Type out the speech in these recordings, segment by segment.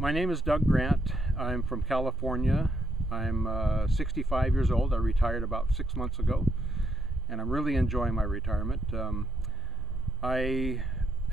My name is Doug Grant. I'm from California. I'm uh, 65 years old. I retired about six months ago, and I'm really enjoying my retirement. Um, I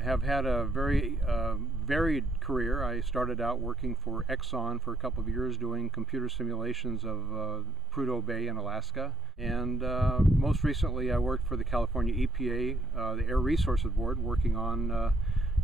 have had a very uh, varied career. I started out working for Exxon for a couple of years doing computer simulations of uh, Prudhoe Bay in Alaska. And uh, most recently, I worked for the California EPA, uh, the Air Resources Board, working on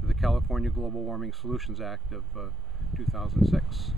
uh, the California Global Warming Solutions Act of uh, 2006.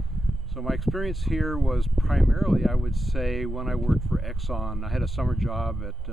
So my experience here was primarily, I would say, when I worked for Exxon. I had a summer job at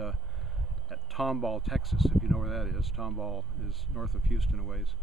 at Tomball, Texas, if you know where that is. Tomball is north of Houston a ways.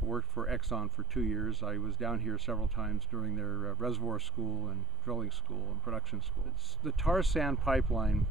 I worked for Exxon for two years. I was down here several times during their uh, reservoir school and drilling school and production school. It's, the tar sand pipeline,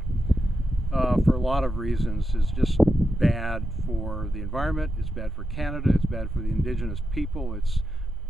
uh, for a lot of reasons, is just bad for the environment. It's bad for Canada. It's bad for the indigenous people. It's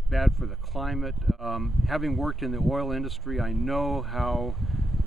bad for the climate. Um, having worked in the oil industry, I know how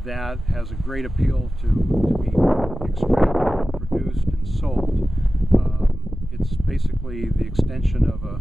that has a great appeal to, to be extracted, produced, and sold. Um, it's basically the extension of a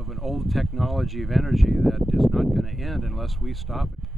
of an old technology of energy that is not going to end unless we stop it.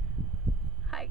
Hi,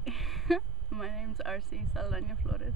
my name is RC Saldaña Flores.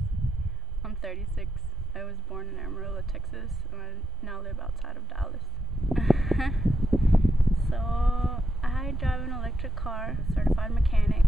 I'm 36. I was born in Amarillo, Texas, and I now live outside of Dallas. so I drive an electric car, certified mechanic.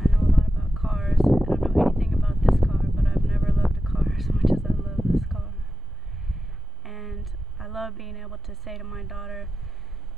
I know a lot about cars. I don't know anything about this car, but I've never loved a car as much as I love this car. And I love being able to say to my daughter,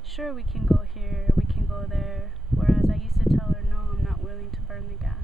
sure, we can go here, we can go there. Whereas I used to tell her, no, I'm not willing to burn the gas.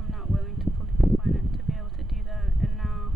I'm not willing to pollute the planet to be able to do that. And now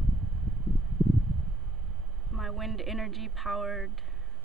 energy powered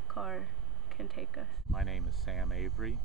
car can take us. My name is Sam Avery.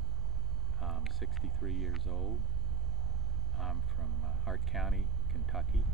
I'm 63 years old. I'm from uh, Hart County, Kentucky,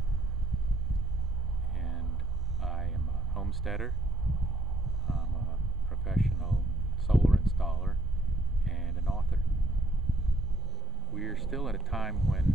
and I am a homesteader. I'm a professional solar installer and an author. We are still at a time when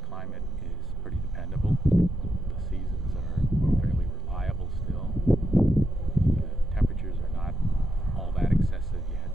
the climate is pretty dependable. The seasons are fairly reliable still. The uh, temperatures are not all that excessive yet,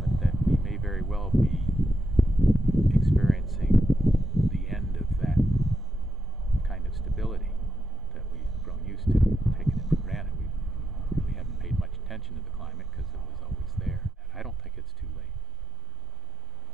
but that we may very well be experiencing the end of that kind of stability that we've grown used to, taken it for granted. We really haven't paid much attention to the climate because it was always there. I don't think it's too late.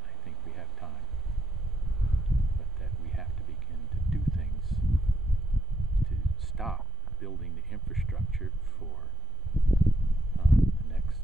I think we have time, but that we have to begin to do things to stop building the infrastructure for um, the next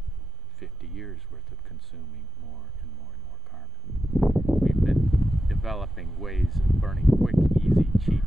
50 years worth of consuming more and more and more carbon. We've been developing ways of burning quick, easy, cheap,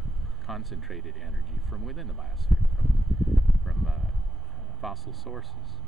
concentrated energy from within the biosphere, from, from uh, uh, fossil sources.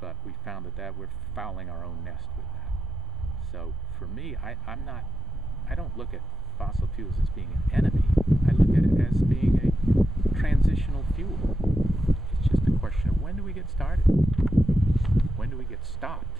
But we found that, that we're fouling our own nest with that. So for me, I, I'm not, I don't look at fossil fuels as being an enemy. I look at it as being a transitional fuel. It's just a question of when do we get started? When do we get stopped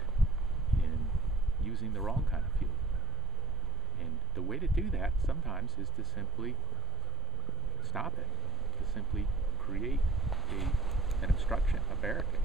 in using the wrong kind of fuel? And the way to do that sometimes is to simply stop it, to simply create a, an obstruction, a barricade.